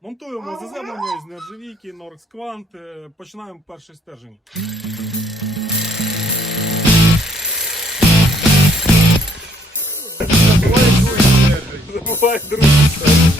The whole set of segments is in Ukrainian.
Монтуємо заземлення з нержавійки, Norx Quant. Е, Починаємо перший стержень. Забувай другий стержень.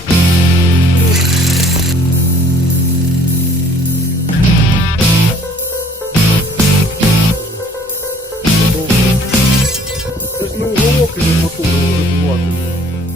Це ж не уголок і не мотор розбивати.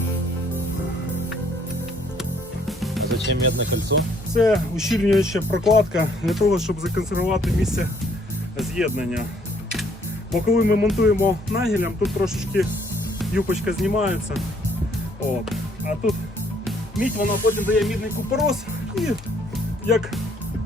Зачем медное кольцо? Це ущільнююча прокладка для того, щоб законсервувати місце з'єднання. Бо коли ми монтуємо нагілем, тут трошечки юпочка знімається. От. А тут мідь вона потім дає мідний купорос і як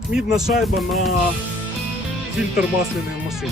мідна шайба на фільтр масляної машини.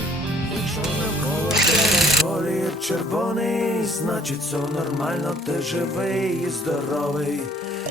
Колір червоний, значить все нормально, ти живий і здоровий.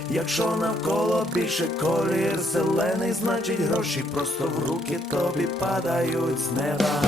Якщо навколо більше колір зелений, значить гроші просто в руки тобі падають з неба.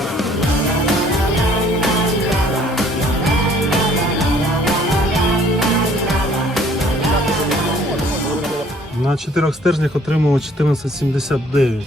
На чотирьох стержнях отримали 1479.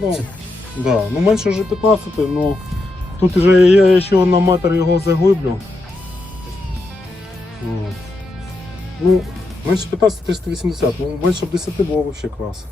Ну, да. ну менше вже 15, але тут вже я ще на метр його заглиблю. Ну, менше 15 380, ну менше б 10 було взагалі клас.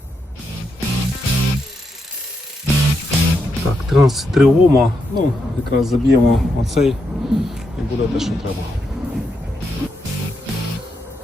Так, 13,3 Ома. Ну, якраз заб'ємо оцей і буде те, що треба.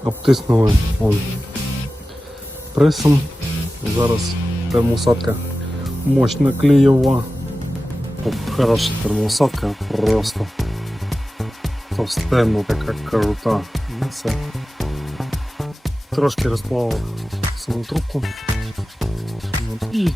Обтиснули он пресом. Зараз термоусадка мощна клеєва. Хороша термоусадка, просто товстенна, така крута. Ну, Це. Трошки розплавив саму трубку. І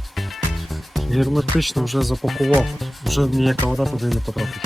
герметично вже запакував, вже ніяка вода туди не потрапить.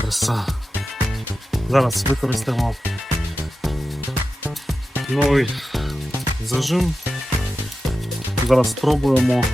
Краса. Зараз використаємо новий зажим. Зараз спробуємо.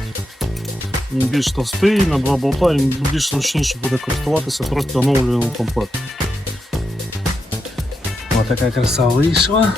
Він більш товстий на два болта, він більш зручніше буде користуватися, просто оновлюємо комплект. Ось така краса вийшла.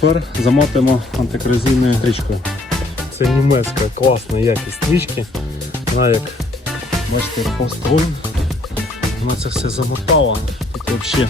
Тепер замотуємо антикорозійною стрічкою. Це німецька класна якість стрічки. Вона як бачите, построєн. Вона це все замотала. Тут взагалі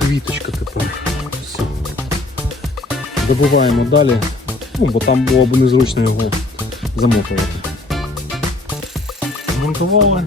квіточка тепер. Все. Добиваємо далі, ну, бо там було б незручно його замотувати. Змонтували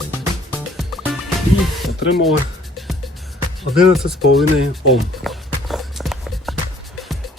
і отримали 11,5 Ом.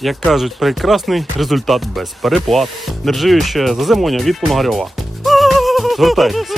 Як кажуть, прекрасний результат без переплат. Нержавіюче заземлення від Пунгарьова. Звертайтесь.